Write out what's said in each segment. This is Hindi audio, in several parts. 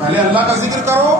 पहले अल्लाह का ज़िक्र करो,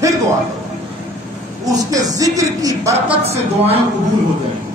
फिर दुआ करो। उसके ज़िक्र की बरकत से दुआएँ कबूल हो जाएँगी।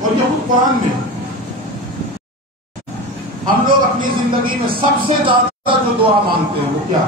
और ये खुद कुरान में हम लोग अपनी ज़िंदगी में सबसे ज़्यादा जो दुआ मांगते हैं, वो क्या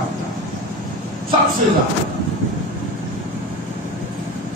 सबसे ज़्यादा।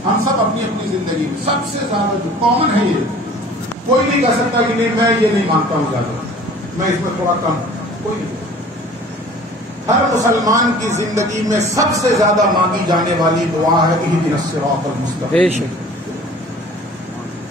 हम सब अपनी अपनी ज़िंदगी में सबसे ज़्यादा जो कॉमन है ये। कोई नहीं कह सकता कि नहीं, मैं ये नहीं मानता हूँ ज़्यादा। मैं इसमें थोड़ा कम कोई नहीं। हर मुसलमान की ज़िंदगी में सबसे ज़्यादा मांगी जाने वाली दुआ है कि दिन बेशक।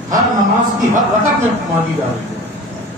हर नमाज़ की हर रकत में मांगी जा रही है।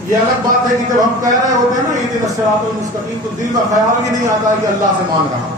ये अलग बात है कि जब हम कह रहे होते हैं ना ईद सिरात मुस्तकीम तो दिल का ख्याल भी नहीं आता कि अल्लाह से मांग रहा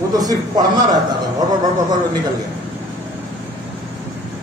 वो तो सिर्फ़ पढ़ना रहता है बड़ बड़ बड़ बड़ निकल गया।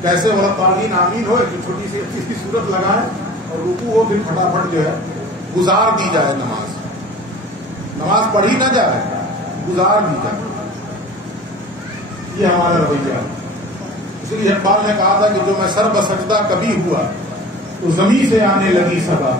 कैसे वाला तालीन आमीन हो कि छोटी सी अच्छी सी सूरत लगाए और रुकू हो फिर फटाफट जो है गुजार दी जाए नमाज़। नमाज़ पढ़ी ना जाए गुजार दी जाए। ये हमारा रवैया है। इसलिए इकबाल ने कहा था कि जो मैं सर बसजदा कभी हुआ तो जमी से आने लगी सदा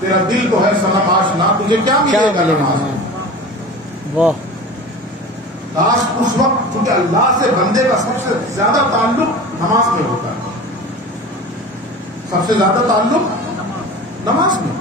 तेरा दिल तो है सनम आशना तुझे क्या मिलेगा नमाज़? वाह। काश उस वक्त क्योंकि अल्लाह से बंदे का सबसे ज़्यादा ताल्लुक नमाज़ में होता है। सबसे ज़्यादा ताल्लुक नमाज़ में।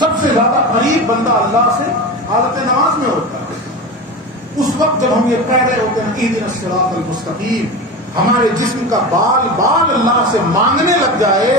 सबसे ज़्यादा करीब बंदा अल्लाह से हालत नमाज़ में होता है। उस वक्त जब हम ये कह रहे होते हैं ईद सिरात मुस्तकीम हमारे जिस्म का बाल बाल अल्लाह से मांगने लग जाए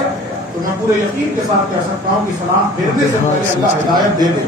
तो मैं पूरे यकीन के साथ कह सकता हूँ कि सलाम फेरने से पहले अल्लाह हिदायत दे दे।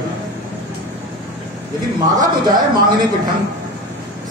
लेकिन मांगा तो जाए मांगने के ढंग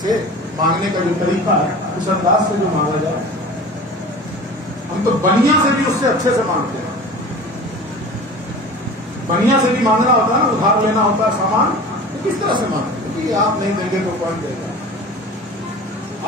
से मांगने का जो तरीका है उस अंदाज से जो मांगा जाए। हम तो बनिया से भी उससे अच्छे से मांगते हैं। बनिया से भी मांगना होता है ना उधार लेना होता है सामान तो किस तरह से मांगे? क्योंकि आप नहीं देंगे तो कौन देगा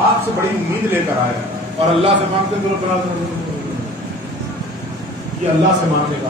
आपसे बड़ी उम्मीद लेकर आया और अल्लाह से मांगते तो ये अल्लाह से मांगने का।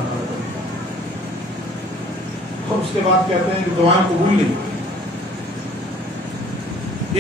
और उसके बाद कहते हैं कि दुआएँ कबूल नहीं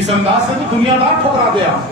इस अंदाज से तो दुनियादार ठोकरा दे आप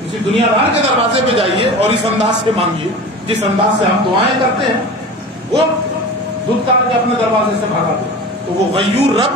किसी दुनियादार के दरवाजे पे जाइए और इस अंदाज से मांगिए, जिस अंदाज से हम दुआएँ करते हैं, वो धुतकार के अपने दरवाजे से भागा दे तो वो गयूर रब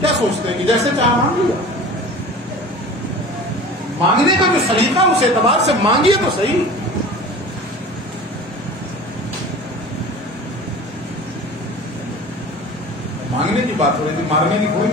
क्या सोचते हैं कि जैसे चाह मांग लिया। मांगने का जो सलीका उस एतबार से मांगिए तो सही। मांगने की बात हो रही थी, मारने की कोई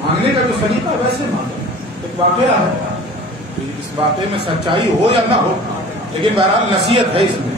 मांगने का जो सलीका वैसे मांगो। एक वाकया है। तो इस वाकये में सच्चाई हो या ना हो, लेकिन बहरहाल नसीहत है इसमें।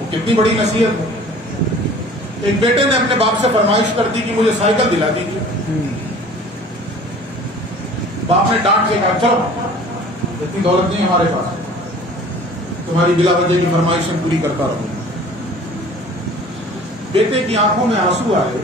वो कितनी बड़ी नसीहत है। एक बेटे ने अपने बाप से फरमाइश कर दी कि मुझे साइकिल दिला दीजिए। बाप ने डांट के कहा, चलो, इतनी दौलत नहीं हमारे पास। तुम्हारी बिला वजह की फरमाइशें पूरी करता रहूँ बेटे की आँखों में आँसू आए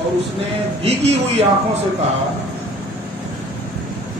और उसने भीगी हुई आँखों से कहा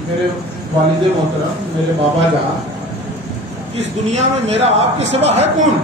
मेरे वालिद मोहतरम मेरे बाबा जान इस दुनिया में मेरा आपके सिवा है कौन?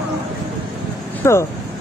तो।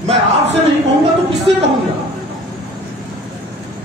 मैं आपसे नहीं कहूँगा तो किससे कहूँगा?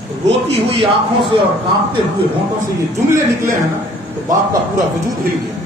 तो रोती हुई आँखों से और कांपते हुए होठों से ये जुमले निकले हैं ना तो बाप का पूरा वजूद हिल गया।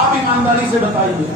आप ईमानदारी से बताइए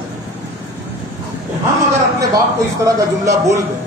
कि हम अगर अपने बाप को इस तरह का जुमला बोल दें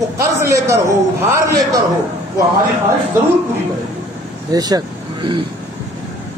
वो कर्ज लेकर हो उधार लेकर हो वो हमारी ख्वाहिश ज़रूर पूरी करेगी। बेशक।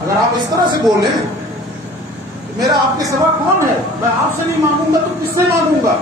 अगर आप इस तरह से बोले तो मेरा आपके सिवा कौन है? मैं आपसे नहीं मांगूँगा तो किससे मांगूँगा?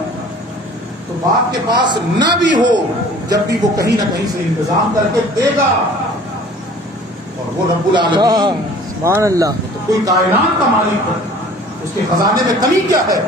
तो बाप के पास न भी हो जब भी वो कहीं ना कहीं से इंतज़ाम करके देगा। और वो रब्बुल आलमीन अल्लाह तो कोई कायनात का मालिक है। उसके खजाने में कमी क्या है?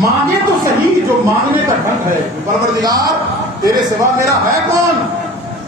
मांगे तो सही जो मांगने का ढंग है। परवरदिगार तेरे सिवा मेरा है कौन?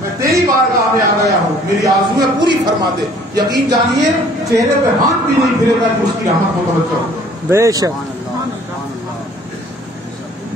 मैं तेरी बारगाह में आ गया हूँ। मेरी आरजुएँ पूरी फरमा दे यकीन जानिए चेहरे पे हाथ भी नहीं फिरेगा कि उसकी रहमत को तवज्जो बेशक।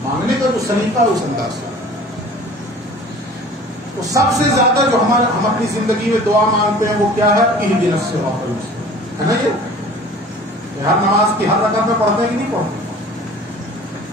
मांगने का जो सलीका उस अंदाज से। तो सबसे ज़्यादा जो हमारे हम अपनी ज़िंदगी में दुआ मांगते हैं वो क्या है? इन दिन से है ना ये? ये हर नमाज़ की हर रकत में पढ़ते हैं कि नहीं पढ़ते?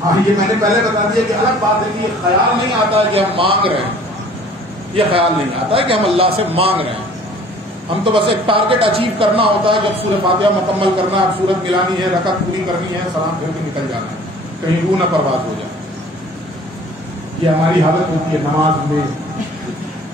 हाँ ये मैंने पहले बता दिया कि अलग बात है कि ये ख्याल नहीं आता है कि हम मांग रहे हैं। ये ख्याल नहीं आता है कि हम अल्लाह से मांग रहे हैं। हम तो बस एक टारगेट अचीव करना होता है, जब सूर्य फातिहा मुकम्मल करना है सूरत मिलानी है, रकत पूरी करनी है, सलाम फेर के निकल जाना है। कहीं रू न परवाज हो जाए। ये हमारी हालत होती है नमाज़ में।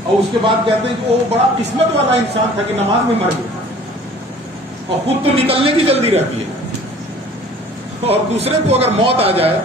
और उसके बाद कहते हैं कि वो बड़ा किस्मत वाला इंसान था कि नमाज़ में मर गया। और खुद तो निकलने की जल्दी रहती है। और दूसरे को अगर मौत आ जाए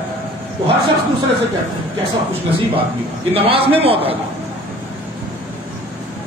तो हर शख्स दूसरे से कहते हैं, कैसा खुश नसीब आदमी कि नमाज़ में मौत आ गई।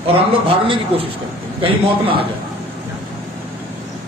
और हम लोग भागने की कोशिश करते हैं। कहीं मौत ना आ जाए।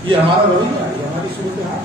ये हमारा रवैया ये हमारी सूरत हाल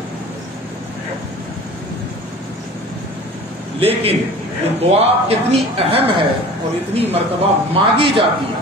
लेकिन ये दुआ कितनी अहम है और इतनी मरतबा मांगी जाती है।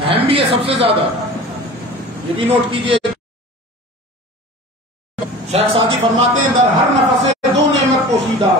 अहम भी है सबसे ज़्यादा। ये भी नोट कीजिए। शेख सादी फरमाते हैं, दर हर नफसे दो नेमत पोशीदा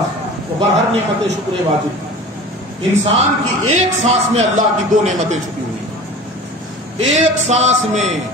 तो बर हर नेमत शुक्र वाजिब। इंसान की एक सांस में अल्लाह की दो नेमतें छुपी हुई एक सांस में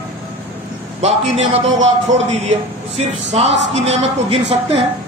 बाकी नेमतों को आप छोड़ दीजिए। सिर्फ़ सांस की नेमत को गिन सकते हैं।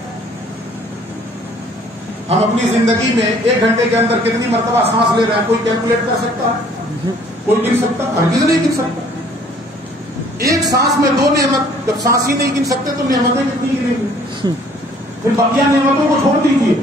हम अपनी ज़िंदगी में एक घंटे के अंदर कितनी मरतबा सांस ले रहे हैं, कोई कैलकुलेट कर सकता है? कोई गिन सकता हरगिज नहीं गिन सकता एक सांस में दो नेमत, जब सांस ही नहीं गिन सकते तो नेमतें कितनी गिनेंगी? फिर बकिया नेमतों को छोड़ दीजिए।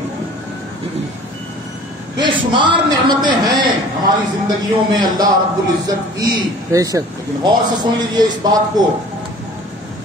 बेशुमार नेमतें हैं हमारी जिंदगियों में अल्लाह रब्बुल इज़्ज़त की। बेशक। लेकिन गौर से सुन लीजिए इस बात को।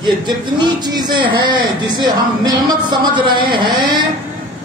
ये जितनी चीज़ें हैं जिसे हम नेमत समझ रहे हैं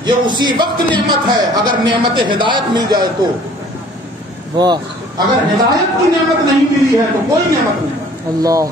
ये उसी वक्त नेमत है। अगर नेमत हिदायत मिल जाए तो। वाह। अगर हिदायत की नेमत नहीं मिली है तो कोई नेमत नहीं। अल्लाह।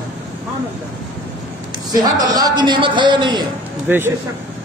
सेहत अल्लाह की नेमत है या नहीं है? बेशक।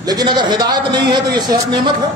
लेकिन अगर हिदायत नहीं है तो ये सेहत नेमत है।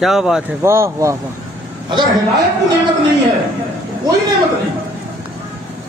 क्या बात है? वाह वाह वाह। अगर हिदायत की नेमत नहीं है कोई नेमत नहीं।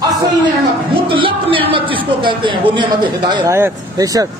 असल नेमत मुतलक नेमत जिसको कहते हैं वो नेमत हिदायत। हिदायत बेशक।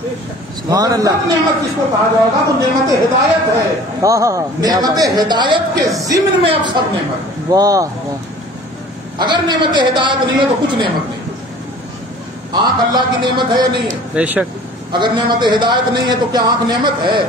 सुभान अल्लाह मुतलक नेमत जिसको कहा जाएगा वो नेमत हिदायत है। हाँ हाँ हाँ, नेमत हिदायत के जिम्न में अब सब नेमत वाह वाह। अगर नेमत हिदायत नहीं है तो कुछ नेमत नहीं। आँख अल्लाह की नेमत है या नहीं है? बेशक। अगर नेमत हिदायत नहीं है तो क्या आँख नेमत है?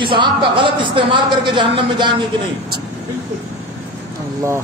इस आँख का गलत इस्तेमाल करके जहन्नम में जाएँगे कि नहीं? अल्लाह।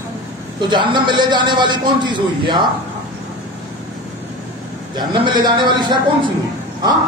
तो जहन्नम में ले जाने वाली कौन चीज़ हुई? ये? आँख जहन्नम में ले जाने वाली शय कौन सी हुई? हाँ?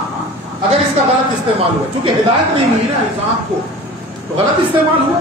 अगर इसका गलत इस्तेमाल हुआ क्योंकि हिदायत नहीं मिली ना इस आँख को तो गलत इस्तेमाल हुआ।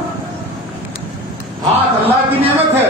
हाथ अल्लाह की नेमत है।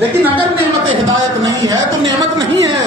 लेकिन अगर नेमत हिदायत नहीं है तो नेमत नहीं है।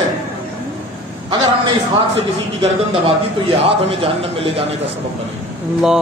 अगर हमने इस हाथ से किसी की गर्दन दबा दी तो ये हाथ हमें जहन्नम में ले जाने का सबब बनेगा। अल्लाह।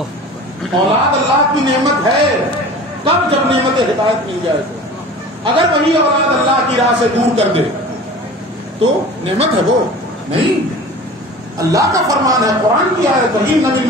औलाद अल्लाह की नेमत है, तब जब नेमत हिदायत मिल जाए तो। अगर वही औलाद अल्लाह की राह से दूर कर दे तो नेमत है वो, नहीं। अल्लाह का फरमान है, कुरान की आयत वही नबी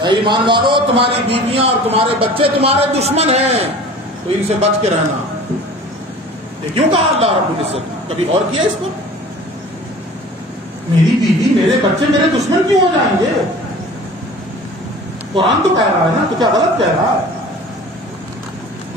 ऐ ईमान वालों, तुम्हारी बीवियाँ और तुम्हारे बच्चे तुम्हारे दुश्मन हैं तो इनसे बच के रहना। क्यों कहा अल्लाह रब्बुल इज़्ज़त कभी और किया इसको? मेरी बीवी मेरे बच्चे मेरे दुश्मन क्यों हो जाएँगे? कुरान तो कह रहा है ना तो क्या गलत कह रहा है?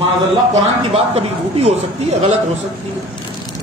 माजल्ला कुरान की बात कभी झूठी हो सकती है, गलत हो सकती है।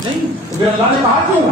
नहीं तो फिर अल्लाह ने कहा क्यों?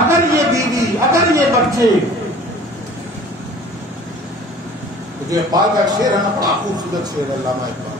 अगर ये बीवी, अगर ये बच्चे तो जो इकबाल का शेर है ना, बड़ा खूबसूरत शेर है अल्लामा इकबाल।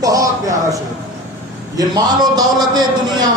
बहुत प्यारा शेर। ये मालो दौलत दुनिया,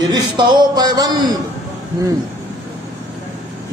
ये रिश्तो पैबंद।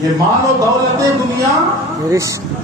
ये मालो दौलत दुनिया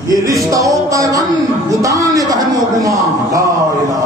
ये रिश्तो। बुतान बहनों गुमाम ला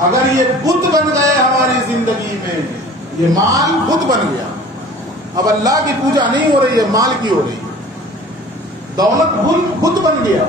अगर ये बुद्ध बन गए हमारी ज़िंदगी में ये माल खुद बन गया। अब अल्लाह की पूजा नहीं हो रही है माल की हो रही। है दौलत बुद्ध खुद बन गया।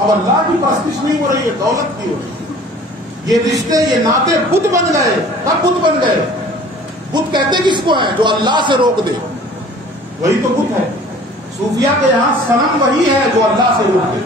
अब अल्लाह की परस्तिश नहीं हो रही है दौलत की हो रही। है ये रिश्ते ये नाते बुद्ध बन गए। कब बुद्ध बन गए? बुत कहते किसको है जो अल्लाह से रोक दे। वही तो बुत है। सूफिया के यहाँ सनम वही है जो अल्लाह से रोक दे।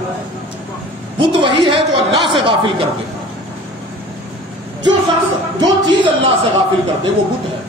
बुत वही है जो अल्लाह से गाफिल कर दे। जो शख्स जो चीज़ अल्लाह से गाफिल कर दे वो बुत है।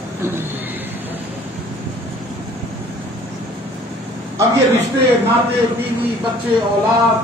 अब ये रिश्ते नाते बीवी बच्चे औलाद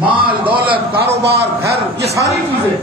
माल दौलत कारोबार घर ये सारी चीज़ें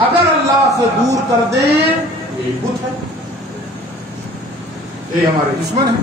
अगर अल्लाह से दूर कर दें ये बुत है। ये हमारे दुश्मन है।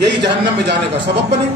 यही जहन्नम में जाने का सबब बने।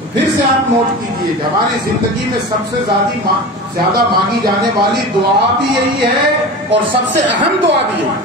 तो फिर से आप नोट कीजिए कि हमारी ज़िंदगी में सबसे ज़्यादा ज़्यादा मांगी जाने वाली दुआ भी यही है और सबसे अहम दुआ भी यही है।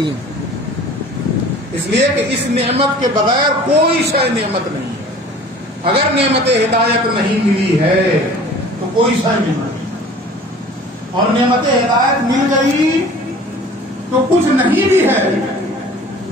दिन इसलिए कि इस नेमत के बगैर कोई शय नेमत नहीं है। अगर नेमत हिदायत नहीं मिली है तो कोई शय नहीं। और नेमत हिदायत मिल गई तो कुछ नहीं भी है।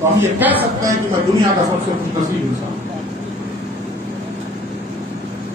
तो हम ये कह सकते हैं कि मैं दुनिया का सबसे खुश नसीब इंसान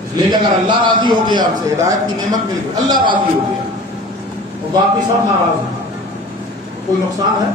इसलिए अगर अल्लाह राज़ी हो गया आपसे हिदायत की नेमत मिल गई, अल्लाह राज़ी हो गया और बाकी सब नाराज़ है। कोई नुकसान है?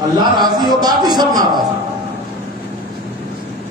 अल्लाह राज़ी हो, बाकी सब नाराज़ है।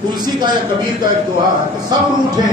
तुलसी का या कबीर का एक दोहा है कि सब रूठे,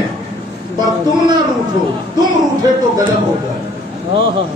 पर तुम ना रूठो, तुम रूठे तो गजब हो जाए। हाँ हाँ।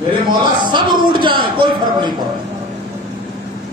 मेरे मौला सब रूट जाए, कोई फ़र्क नहीं पड़ा।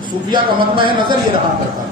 सूफिया का मतलब है, नज़र ये रहा करता।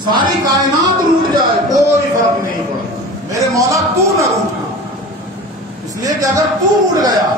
सारी कायनात रूट जाए, कोई फ़र्क नहीं पड़ता मेरे मौला तू न रूठ इसलिए कि अगर तू रूठ गया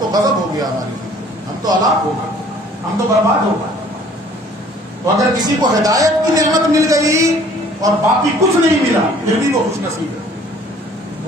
तो गजब हो गया हमारी। हम तो अलाप हो गए। हम तो बर्बाद हो गए। तो अगर किसी को हिदायत की नेमत मिल गई, और बाकी कुछ नहीं मिला, फिर भी वो खुश नसीब है।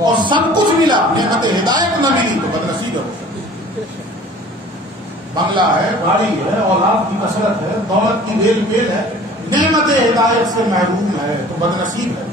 और सब कुछ मिला नेमत हिदायत न मिली तो बदनसीब है बंगला है, गाड़ी है, औलाद की कसरत है, दौलत की बेल बेल है, नेमत हिदायत से महरूम है तो बदनसीब है।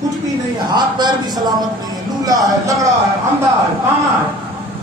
कुछ भी नहीं है, हाथ पैर भी सलामत नहीं है, लूला है, लगड़ा है, अंधा है, काना है,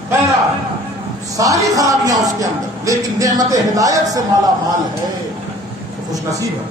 पैरा है। सारी खराबियाँ उसके अंदर, लेकिन नेमत हिदायत से माला माल है तो खुश नसीब है।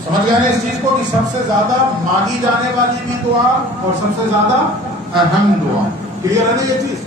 समझ गए इस चीज़ को कि सबसे ज़्यादा मांगी जाने वाली भी दुआ और सबसे ज़्यादा अहम दुआ। क्लियर है ना ये चीज़?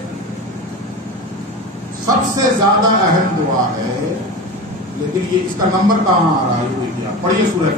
सबसे ज़्यादा अहम दुआ है, लेकिन ये इसका नंबर कहाँ आ रहा है, ये पढ़िए सूर्य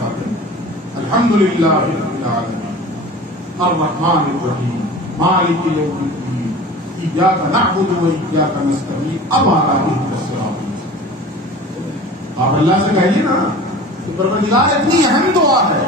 अल्हम्दुलिल्लाह रब्बिल अर्रहमान अर्रहीम। मालिक अब आ रहा है आप अल्लाह से कहिए ना कि परवरदिगार इतनी अहम दुआ है।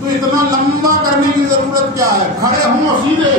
तो इतना लंबा करने की ज़रूरत क्या है? खड़े हूँ और सीधे।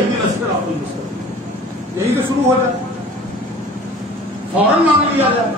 यही से शुरू हो जाए। फ़ौरन मांग लिया जाए।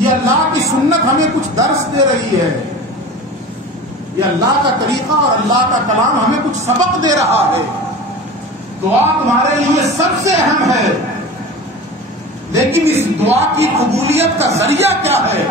ये अल्लाह की सुन्नत हमें कुछ दर्श दे रही है। ये अल्लाह का तरीका और अल्लाह का कलाम हमें कुछ सबक दे रहा है। दुआ तुम्हारे लिए सबसे अहम है। लेकिन इस दुआ की कबूलियत का ज़रिया क्या है?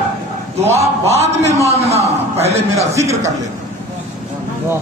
दुआ बाद में मांगना। पहले मेरा ज़िक्र कर लेना वाह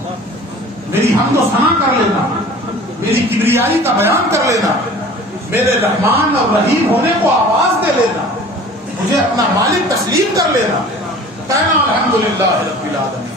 मेरी हमदो सना कर लेना मेरी किबरियाई का बयान कर लेना मेरे रहमान और रहीम होने को आवाज़ दे लेना मुझे अपना मालिक तस्लीम कर लेना कहना आलमीन।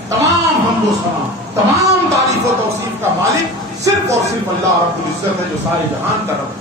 तमाम हमदो सना तमाम तारीफ़ और तौसीफ का मालिक सिर्फ़ और सिर्फ़ अल्लाह रब्बुल इज़्ज़त है जो सारे जहान का रब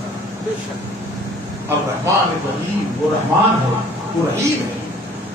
अब रहमान रहीम। वो रहमान है। वो रहीम है।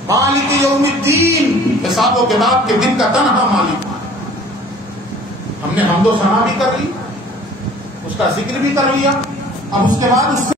मालिक यौमिद्दीन। हिसाब किताब के दिन का तनहा मालिक। हमने हमदो सना भी कर ली, उसका ज़िक्र भी कर लिया। अब उसके बाद उससे